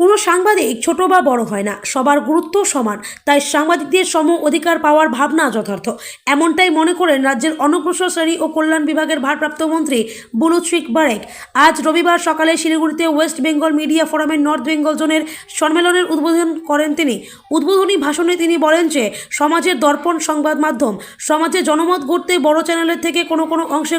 কোনো সাংবাদিক ছোট বা বড় হয় না, সবার গুরুত্ব সমান। তাই সাংবাদিকদের সম অধিকার পাওয়ার ভাবনা যথার্থ। এমনটাই মনে করেন রাজ্যের অনগ্রসর শ্রেণি ও কল্যাণ বিভাগের ভারপ্রাপ্ত মন্ত্রী বুলুশ্রিক বারেক। আজ রবিবার সকালে শিলিগুড়িতে ওয়েস্ট বেঙ্গল মিডিয়া ফোরামের নর্থ বেঙ্গল জোনের সম্মেলনের উদ্বোধন করেন তিনি। উদ্বোধনী ভাষণে তিনি বলেন যে, সমাজের দর্পণ সংবাদ মাধ্যম, সমাজে জনমত গড়তে বড় চ্যানেলের থেকে কোনো কোনো অংশে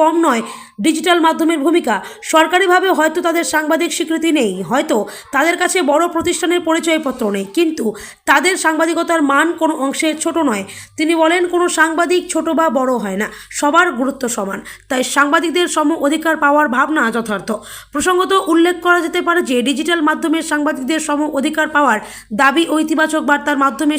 কম নয়, ডিজিটাল মাধ্যমের ভূমিকা। সরকারিভাবে হয়তো তাদের সাংবাদিক স্বীকৃতি নেই, হয়তো তাদের কাছে বড় প্রতিষ্ঠানের পরিচয়পত্র নেই। কিন্তু তাদের সাংবাদিকতার মান কোনো অংশে ছোট নয়। তিনি বলেন, কোনো সাংবাদিক ছোট বা বড় হয় না। সবার গুরুত্ব সমান। তাই সাংবাদিকদের সম অধিকার পাওয়ার ভাবনা যথার্থ। প্রসঙ্গত উল্লেখ করা যেতে পারে যে, ডিজিটাল মাধ্যমে সাংবাদিকদের সম অধিকার পাওয়ার দাবি ও ইতিবাচক বার্তার মাধ্যমে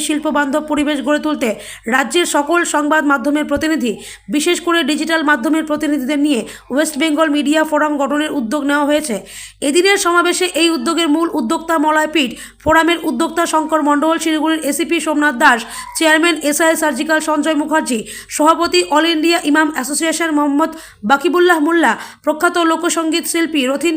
শিল্পবান্ধব পরিবেশ গড়ে তুলতে রাজ্যের সকল সংবাদ মাধ্যমের প্রতিনিধি, বিশেষ করে ডিজিটাল মাধ্যমের প্রতিনিধিদের নিয়ে ওয়েস্ট বেঙ্গল মিডিয়া ফোরাম গঠনের উদ্যোগ নেওয়া হয়েছে। এদিনের সমাবেশে এই উদ্যোগের মূল উদ্যোক্তা মলয় পিঠ ফোরামের উদ্যোক্তা শঙ্কর মণ্ডল, শিলিগুড়ির ACP Somnath Das, chairman SI surgical Sanjay Mukherjee, সভাপতি All India Imam association Mohammad Bakibullah Molla, প্রখ্যাত লোকসঙ্গীত শিল্পী রথিন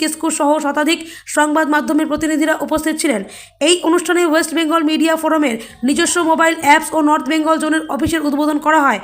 কিস্কু সহ শতাধিক সংবাদ মাধ্যমের প্রতিনিধিরা উপস্থিত ছিলেন। এই অনুষ্ঠানে ওয়েস্ট বেঙ্গল মিডিয়া ফোরামের নিজস্ব মোবাইল অ্যাপস ও নর্থ বেঙ্গল জোনের অফিসের উদ্বোধন করা হয়।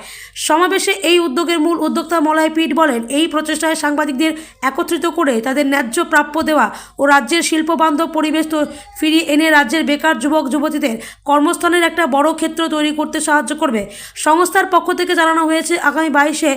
সমাবেশে এই উদ্যোগের মূল উদ্যোক্তা মলয় বলেন, এই প্রচেষ্টায় সাংবাদিকদের একত্রিত করে তাদের ন্যায্য প্রাপ্য দেওয়া ও রাজ্যের শিল্পবান্ধব পরিবেশ তো ফিরিয়ে এনে রাজ্যের বেকার যুবক, যুবতীদের কর্মস্থানের একটা বড় ক্ষেত্র তৈরি করতে সাহায্য করবে। সংস্থার পক্ষ থেকে জানানো হয়েছে, আগামী বাইশে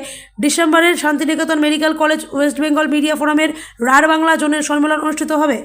ডিসেম্বরের Santiniketan medical college, West Bengal media ফোরামের রাঢ় বাংলা জোনের সম্মেলন অনুষ্ঠিত হবে।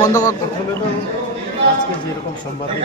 বন্ধ আজকে যেরকম সমস্ত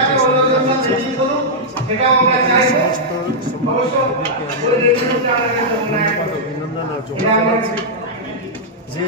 অভিনন্দন যে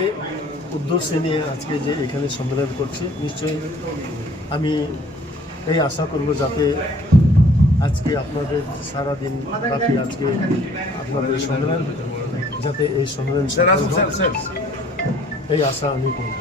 উদ্দেশ্য নিয়ে আজকে যে এখানে সম্মেলন করছে, নিশ্চয়ই আমি এই আশা করব যাতে আজকে আপনাদের সারাদিন ব্যাপী আজকে আপনাদের সম্মেলন যাতে এই সম্মেলন এই আশা আমি করব।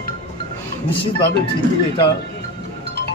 নিশ্চিতভাবে ঠিকই এটা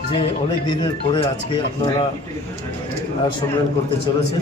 যে অনেক দিনের পরে আজকে আপনারা সম্মেলন করতে চলেছেন।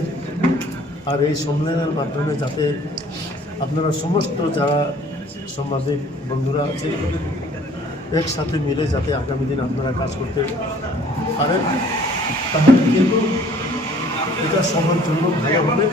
আর এই সম্মেলনের মাধ্যমে যাতে আপনারা সমস্ত যারা সাংবাদিক বন্ধুরা আছে একসাথে মিলে যাতে আগামী দিন আপনারা কাজ করতে পারেন তাহলে কিন্তু এটা সবার জন্য ভালো হবে।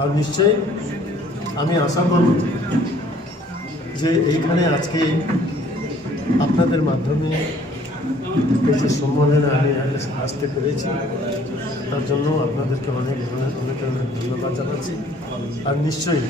আর নিশ্চয়ই আমি আশা করব যে এইখানে আজকে আপনাদের মাধ্যমে এই যে সম্মানের আমি আসতে পেরেছি, তার জন্য আপনাদেরকে অনেক অনেক অনেক অনেক ধন্যবাদ জানাচ্ছি। আর নিশ্চয়ই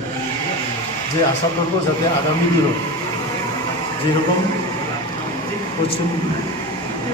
যে আশা করব যাতে আগামী দিনও যেরকম পশ্চিম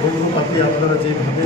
বঙ্গপাতি আপনারা যেভাবে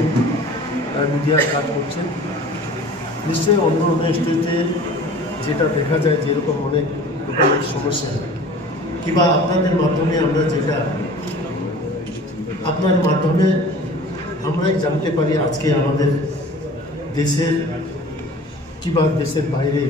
মিডিয়ার কাজ করছেন। নিশ্চয়ই অন্য অন্য স্টেটে যেটা দেখা যায় যেরকম অনেক রকমের সমস্যা কিংবা আপনাদের মাধ্যমে আমরা যেটা, আপনার মাধ্যমে আমরাই জানতে পারি আজকে আমাদের দেশের, কিংবা দেশের বাইরে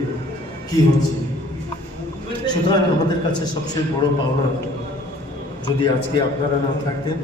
কি হচ্ছে। সুতরাং আমাদের কাছে সবচেয়ে বড় পাওনা যদি আজকে আপনারা না থাকতেন,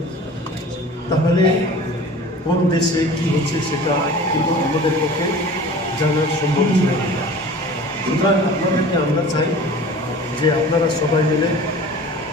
তাহলে কোন দেশে কি হচ্ছে সেটা কিন্তু আমাদের পক্ষে জানার সম্ভব ছিল না। সুতরাং আপনাদেরকে আমরা চাই যে আপনারা সবাই মিলে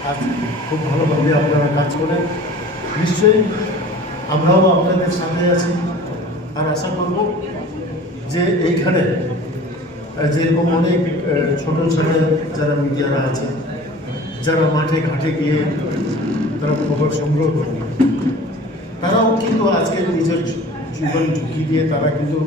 আজ খুব ভালোভাবে আপনারা কাজ করেন। নিশ্চয়ই আমরাও আপনাদের সাথে আছি। আর আশা করব যে এইখানে যেরকম অনেক ছোট ছোট যারা মিডিয়ারা আছে, যারা মাঠে ঘাটে গিয়ে তারা খবর সংগ্রহ করে তারাও কিন্তু আজকে নিজের জীবন ঝুঁকি দিয়ে তারা কিন্তু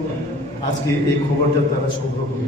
আজকে এই খবরটা তারা সংগ্রহ করে।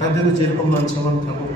তাদেরও যেরকম মান সম্মান থাকুক,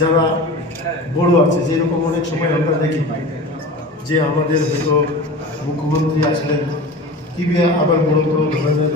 যারা বড় আছে, যেরকম অনেক সময় আমরা দেখি যে আমাদের হয়তো মুখ্যমন্ত্রী আসলেন কি বিয়ে আবার বড় বড় ধরনের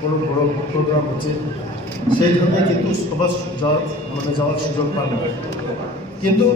বড় বড় প্রোগ্রাম হচ্ছে সেইখানে কিন্তু সবার যাওয়ার মানে যাওয়ার সুযোগ পান কিন্তু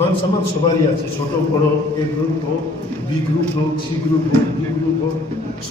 মান সম্মান সবারই আছে, ছোট, বড়, এ গ্রুপ হোক বি গ্রুপ হোক সি গ্রুপ হোক ডি গ্রুপ হোক,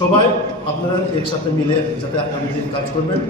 সবাই আপনারা একসাথে মিলে যাতে আগামী দিন কাজ করবেন,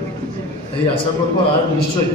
এই আশা করব। আর নিশ্চয়ই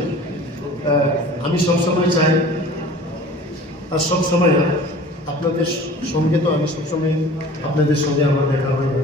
আমি সবসময় চাই, আর সব সময় না, আপনাদের সঙ্গে তো আমি সবসময় আপনাদের সঙ্গে আমার দেখা হয় না।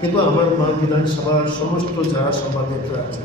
কিন্তু আমার মা বিধানসভার সমস্ত যারা সম্পাদকরা আছে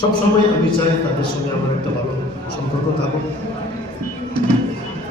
সবসময় আমি চাই তাদের সঙ্গে আমার একটা ভালো সম্পর্ক থাকুক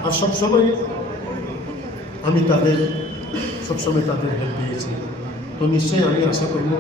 আর সবসময় আমি তাদের, সবসময় তাদের হেল্প পেয়েছি তো নিশ্চয়ই আমি আশা করব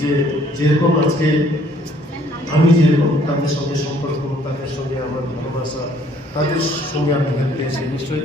যে যেরকম আজকে আমি যেরকম তাদের সঙ্গে সম্পর্ক, তাদের সঙ্গে আমার ভালোবাসা, তাদের সঙ্গে আমি হেল্প পেয়েছি, নিশ্চয়ই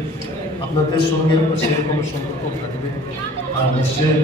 আপনাদের সঙ্গে আমার সেরকম সম্পর্ক থাকবে। আর নিশ্চয়ই